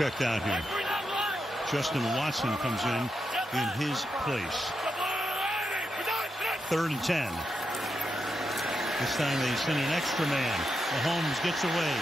checked out here. Justin Watson comes in in his place. Third and ten. This time they send an extra man. Mahomes gets away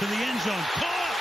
to the end zone. Caught!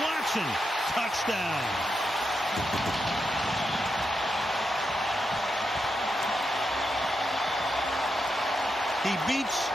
Watson, touchdown. He beats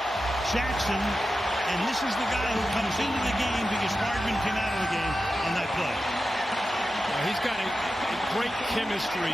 Jackson, and this is the guy who comes into the game because Hardman came out of the game on that play. Well, he's got a, a great chemistry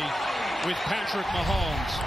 with Patrick Mahomes.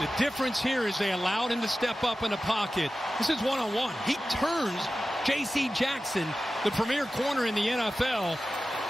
The difference here is they allowed him to step up in the pocket. This is one-on-one. -on -one. He turns J.C. Jackson, the premier corner in the NFL.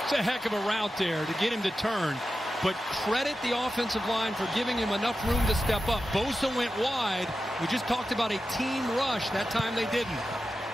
It's a heck of a route there to get him to turn. But credit the offensive line for giving him enough room to step up. Bosa went wide. We just talked about a team rush. That time they didn't.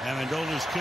Amendola's kick.